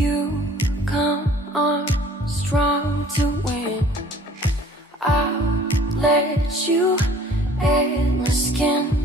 You come on strong to win. I'll let you in my skin.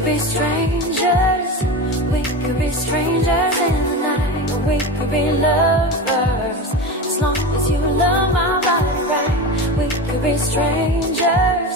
Could be strangers. We could be strangers in the night. We could be lovers. As long as you love my body right. We could be strangers.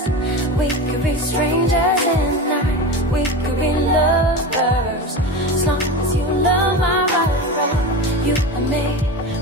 We could be strangers in the night. We could be lovers. As long as you love my body right. You and me.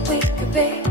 We could be.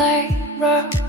Play rough